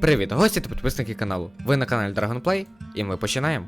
Привіт, гості та підписники каналу. Ви на каналі Dragonplay, і ми починаємо.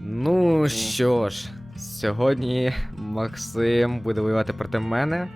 Ну що ж, сьогодні Максим буде воювати проти мене.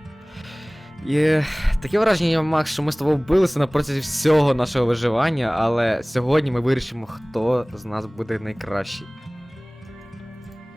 І таке враження, Макс, що ми з тобою билися на протязі всього нашого виживання, але сьогодні ми вирішимо, хто з нас буде найкращий.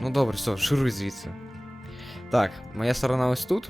Ну добре, все, шуруй звідси. Так, моя сторона ось тут.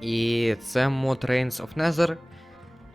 І це мод Reigns of Nether.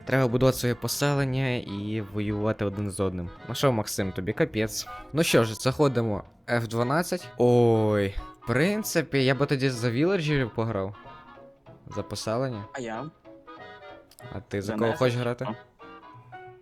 Треба будувати своє поселення і воювати один з одним. Ну що, Максим, тобі капець. Ну що ж, заходимо F12. Ой, в принципі, я би тоді за віледжерів пограв. За поселення. А я? А ти за За кого хочеш грати?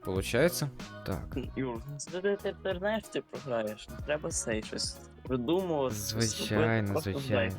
Получається? Так. Юр, ти, ти, ти, ти знаєш, ти програєш. Не треба сей щось придумувати. щось робити. Звичайно, Просто звичайно.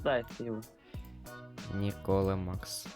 здай, Юр. Ніколи, Макс.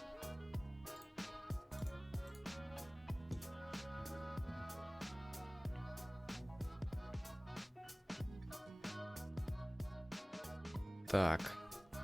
Так.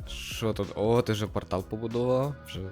Що тут? О, ти вже портал побудував. Вже.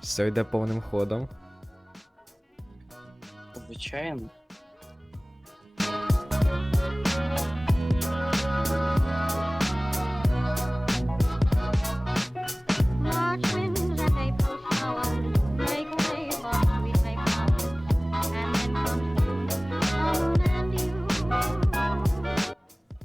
Все йде повним ходом. Звичайно.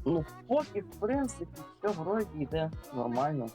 Ну, поки, в принципі, все вроді йде нормально.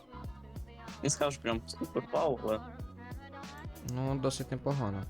Не скажу прям супер пау, але. Ну, досить непогано.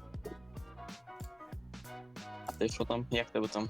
А ти що там? Як тебе там?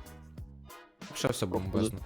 Що все бомбезно.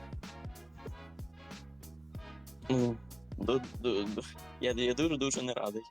Ну, ду, ду, ду. Я, я дуже дуже не радий.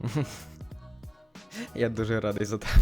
Я дуже радий за тебе.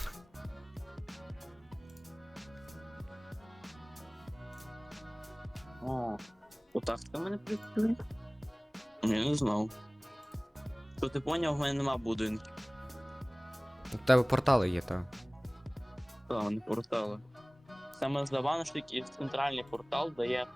О, отак ти мене прикрив? Я не знав. То ти поняв, в мене нема будинків. У тебе портали є, так. Та, вони портали. Саме забавно, що такий центральний портал дає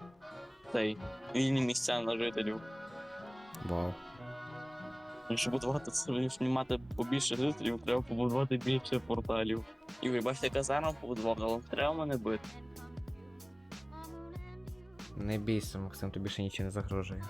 цей вільні місця на жителів. Вау. Щоб будувати щоб мати побільше жителів, треба побудувати більше порталів. І ви бачите, побудував, але треба мене бити. Не бійся, Максим, тобі ще нічого не загрожує.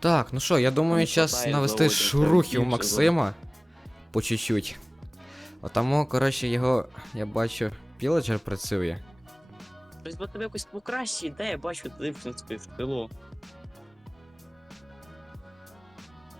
Так, ну що, я думаю, час навести шурухів більше Максима. По чуть-чуть. Отамо, коротше, його, я бачу, піледжер працює. Тобто бо тебе якось покраще йде, я бачу, ти в принципі в тилу.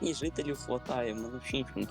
І жителів хватає, мене взагалі нічого не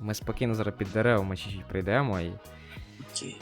Ми спокійно зараз під деревами чуть-чуть прийдемо і хотіє.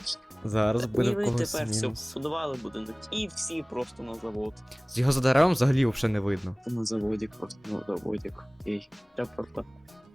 Зараз буде в когось тепер все мінус. будували будинок, і всі просто на завод. З його за деревом взагалі взагалі не видно. На заводі, просто на заводик. Ей, треба просто.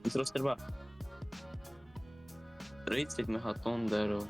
Зараз треба. 30 мегатон дерева.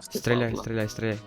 Стріляй, Автопавла. стріляй, стріляй.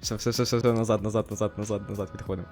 Все, все, все, все, все, назад, назад, назад, назад, назад, відходимо.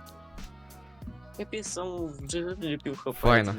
Капець сам вже пів хп. Файно.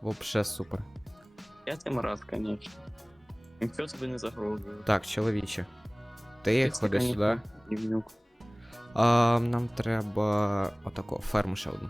Вообще супер. Я тим конечно. Ніхто тобі не загрожує. Так, чоловіче. Ти Це, ходи конечно, сюди. А, нам треба отако, ферму ще одну.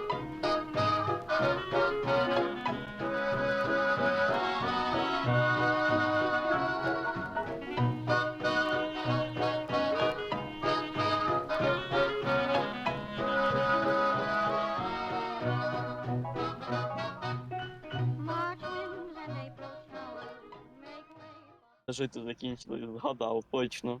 Жити закінчили, згадав, точно.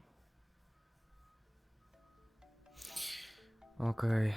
Окей.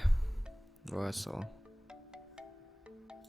Весело.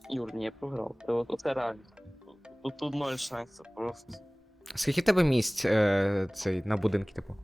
Юр, ні, я програв. Це от оце реально. Тут, тут ноль шансів просто. Скільки тебе місць е, цей, на будинки, типу?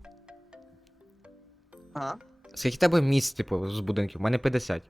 А? Скільки тебе місць, типу, з будинків? У мене 50.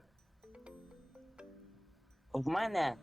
В мене.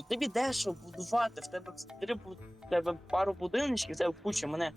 У тобі дешево будувати, в тебе три в тебе пару будиночків, в тебе куча мене.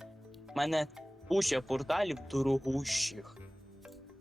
мене куча порталів дорогущих.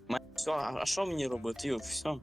Мене... Все, а а що мені робити? Юр, все.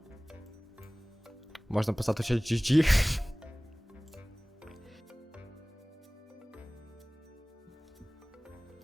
Можна писати ще GG.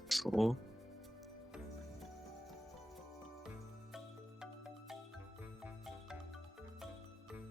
Що?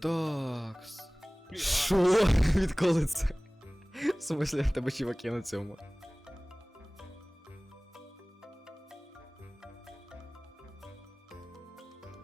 Так. Що? Відколи це? В смысле, в тебе чуваки на цьому.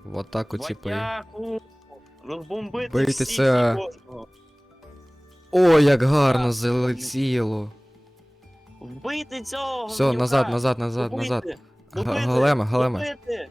Вот так от типи. Ватяку! Розбомбити Бийте всіх це. і кожного. О, як гарно залетіло. Вбити цього! Все, назад, назад, назад, Добити! назад. Га- Добити! Голема, голема. Добити!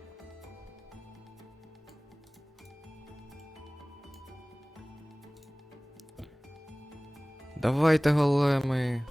Давайте големи.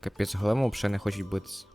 Капець, големи взагалі не хочуть битися.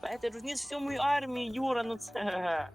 Петер, розніс всю мою армію, Юра, ну це.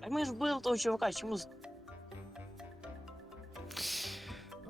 Так ми ж били того чувака, чому з-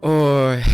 Ой.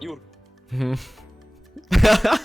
Юр? Мгм.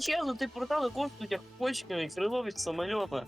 чесно, ты портали коштують як почки і самольота.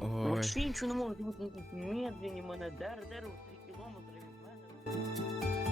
Ой. Вообще нічого не можу, медленнее мене, дер, дер, 3 кілометри від мене.